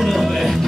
ってで。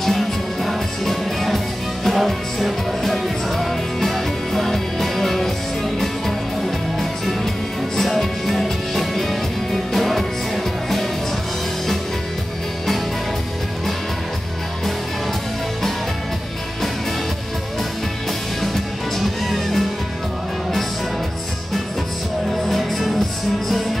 season.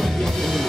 Música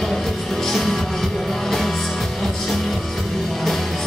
But it's the truth I realize I'll stand through my eyes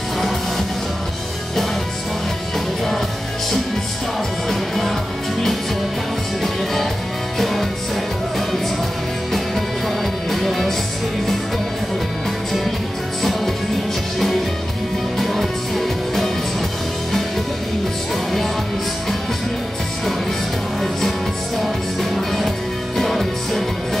Yeah.